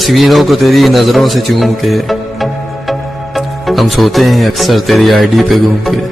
तस्वीरों को तेरी नज़रों से चूम के। हम सोते हैं अक्सर तेरी आईडी पे घूम के।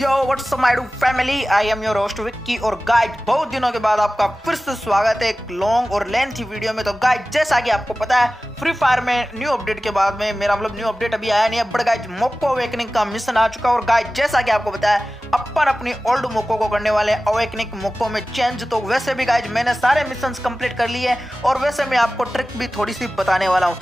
माइडू family I am your host Vicky और गाइड बहुत दिनों के बाद आपका फिर से स्वागत है एक लॉन्ग और लेंथी वीडियो में। तो गाइड जैसा कि आपको पता है फ्री फायर में न्यू अपडेट के बाद में मेरा मतलब न्यू अपडेट अभी आया नहीं है बट गाइड मोको अवेकनिंग का मिशन आ चुका और गाइड जैसा कि आपको पता है, अपन अपनी ओल्ड मोको को करने वाले अवेकनिक मोको में चेंज तो वैसे भी गाइज़ मैंने सारे मिशन कंप्लीट कर लिए और वैसे मैं आपको ट्रिक भी थोड़ी सी बताने वाला हूँ।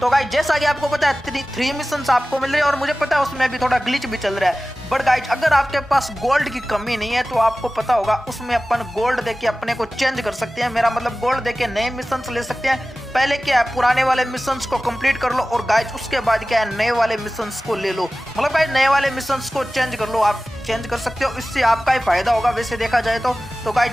तो गाइज़ जैसा कि आपको पता है थ्री थ्री मिशन आपको मिल रहे हैं और मुझे पता है, उसमें भी थोड़ा ग्लिच भी चल रहा है। बट गाइज़ अगर आपके पास गोल्ड की कमी नहीं है तो आपको पता होगा, उसमें अपन गोल्ड देके अपने को चेंज कर सकते हैं। मेरा मतलब गोल्ड देके नए मिशन ले सकते हैं। पहले क्या है, पुराने वाले मिशन को कंप्लीट कर लो और गाइज़ उसके बाद क्या है, नए वाले मिशन को ले लो। मतलब गाइज़ नए वाले मिशन को चेंज कर लो, आप चेंज कर सकते हो। इससे आपका ही फ़ायदा होगा, वैसे देखा जाए तो। तो गाइज़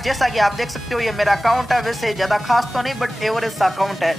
जैसा कि आप देख सकते हो, ये मेरा अकाउंट है, वैसे ज़्यादा खास तो नहीं बट एवरेज अकाउंट है।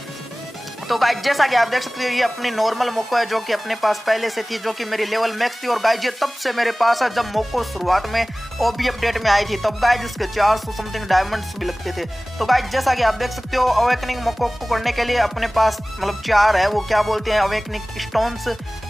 तो गाइज़ जैसा कि आप देख सकते हो, ये अपनी नॉर्मल मोको है, जो कि अपने पास पहले से थी, जो कि मेरी लेवल मैक्स थी। और गाइज़ ये तब से मेरे पास है, जब मोको शुरुआत में ओबी अपडेट में आई थी। तब गाइज़ इसके चार सौ समथिंग डायमंड्स भी लगते थे। तो गाइज़ जैसा कि आप देख सकते हो अवेकनिंग मोको को करने के लिए अपने पास मतलब चार है, वो क्या बोलते हैं अवेकनिंग स्टोन्स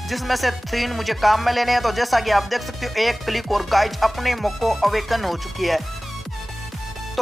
जिसमें से तीन मुझे काम में लेने हैं। तो जैसा कि आप देख सकते हो, एक क्लिक और गाइज़ अपने मोको अवेकन हो चुकी है।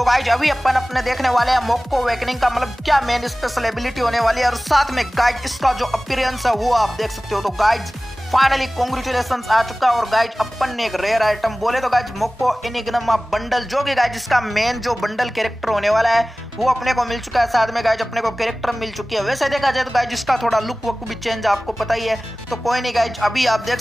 तो गाइज़ अभी अपन अपने देखने वाले हैं मोको वेकनिंग का मतलब क्या मेन स्पेशल एबिलिटी होने वाली है। और साथ में गाइज़ इसका जो अपीयरेंस है वो आप देख सकते हो। तो गाइज़ फाइनली कॉन्ग्रेचुलेशन आ चुका और गाइज़ अपन ने एक रेयर आइटम बोले तो गाइज़ मोको इनिग्नमा बंडल जो कि गाइज़ इसका मेन जो बंडल कैरेक्टर होने वाला है, वो अपने को मिल चुका है। साथ में गाइज़ अपने को कैरेक्टर मिल चुकी है। वैसे देखा जाए तो गाइज़ इसका थोड़ा लुक वुक भी चेंज आपको पता ही है। तो कोई नहीं गाइज़ अभी आप देख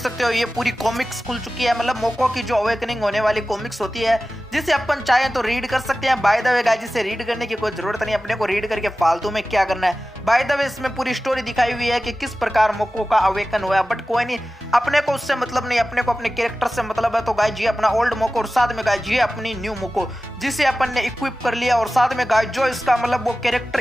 सकते हो, ये पूरी कॉमिक्स खुल चुकी है। मतलब मोको की जो अवेकनिंग होने वाली कॉमिक्स होती है जिसे अपन चाहे तो रीड कर सकते हैं। बाय द वे गाइज़ इसे रीड करने की कोई ज़रूरत नहीं अपने को रीड करके फालतू में क्या करना है? बाय द वे इसमें पूरी स्टोरी दिखाई हुई है कि किस प्रकार मोको का अवेकन हुआ बट कोई नहीं, अपने को उससे मतलब नहीं, अपने को अपने कैरेक्टर से मतलब है तो गाय जी अपना ओल्ड मोको और साथ में गाय जी अपनी न्यू मोको, जिसे अपन ने इक्विप कर लिया और साथ में गाय जो इसका मतलब वो कैरेक्टर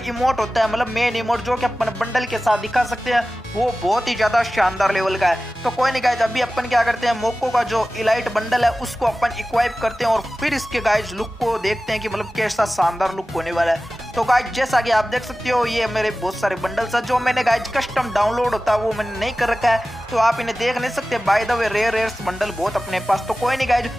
इमोट होता है मतलब मेन इमोट जो कि अपन बंडल के साथ दिखा सकते हैं, वो बहुत ही ज़्यादा शानदार लेवल का है। तो कोई नहीं गाइज़ अभी अपन क्या करते हैं, मोको का जो इलाइट बंडल है, उसको अपन इक्वाइप करते हैं और फिर इसके गाइज़ लुक को देखते हैं कि मतलब कैसा शानदार लुक होने वाला है। तो गाइज़ जैसा कि आप देख सकते हो, ये मेरे बहुत सारे बंडल्स है जो मैंने गाइज़ कस्टम डाउनलोड होता है, वो मैंने नहीं कर रखा है। तो आप इन्हें देख नहीं सकते। By the way rare rare bundle बहुत अपने पास। तो कोई नहीं गाइज़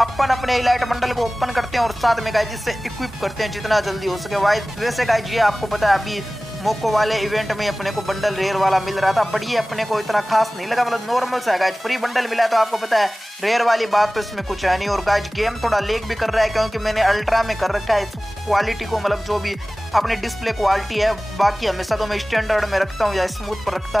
अपन अपने इलाइट बंडल को ओपन करते हैं और साथ में गाइज़ इससे इक्विप करते हैं जितना जल्दी हो सके। वाइज वैसे गाइज़ ये आपको पता है, अभी मोको वाले इवेंट में अपने को बंडल रेयर वाला मिल रहा था बट ये अपने को इतना खास नहीं लगा। मतलब नॉर्मल सा गाइज़ फ्री बंडल मिला तो आपको पता है रेयर वाली बात तो इसमें कुछ है नहीं। और गाइज़ गेम थोड़ा लेक भी कर रहा है क्योंकि मैंने अल्ट्रा में कर रखा है। क्वालिटी को मतलब जो भी अपनी डिस्प्ले क्वालिटी है, बाकी हमेशा तो मैं स्टैंडर्ड में रखता हूँ या स्मूथ पर रखता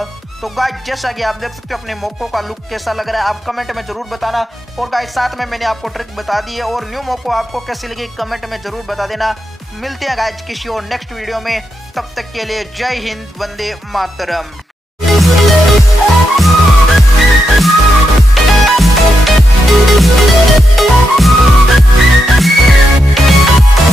हूँ। तो गाइज़ जैसा कि आप देख सकते हो, अपने मोको का लुक कैसा लग रहा है, आप कमेंट में ज़रूर बताना। और गाइज़ साथ में मैंने आपको ट्रिक बता दी है, और न्यू मोको आपको कैसी लगी कमेंट में ज़रूर बता देना। मिलते हैं गाइज़ किसी और नेक्स्ट वीडियो में। तब तक के लिए जय हिंद, वंदे मातरम।